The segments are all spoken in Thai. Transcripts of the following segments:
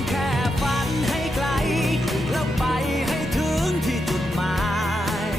งแค่ฝันให้ไกล แล้วไปให้ถึงที่จุดหมาย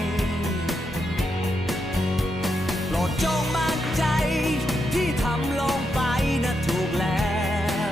โปรดจงมั่นใจที่ทำลงไปนะถูกแล้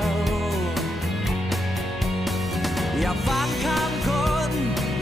ว อย่าฟังคำคน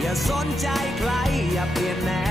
อย่าสนใจใคร อย่าเปลี่ยนแนว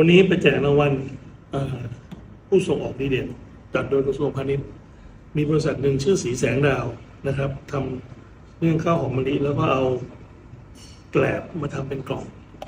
วันนี้ไปแจกรางวัลผู้ส่งออกดีเด่นจัดโดยกระทรวงพาณิชย์ มีบริษัทหนึ่งชื่อสีแสงดาวนะครับทำเรื่องข้าวหอมมะลิแล้วก็เอาแกลบมาทำเป็นกล่อง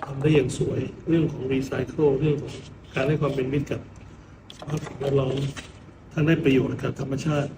ทำได้อย่างสวย เรื่องของรีไซเคิลเรื่องของการให้ความเป็นมิตรกับสภาพแวดล้อมทั้งได้ประโยชน์กับธรรมชาติ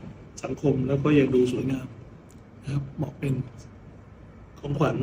สังคมแล้วก็ยังดูสวยงามนะครับเหมาะเป็นของขวัญ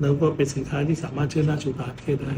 แล้วก็เป็นสินค้าที่สามารถเชื่อหน้าชูตาประเทศได้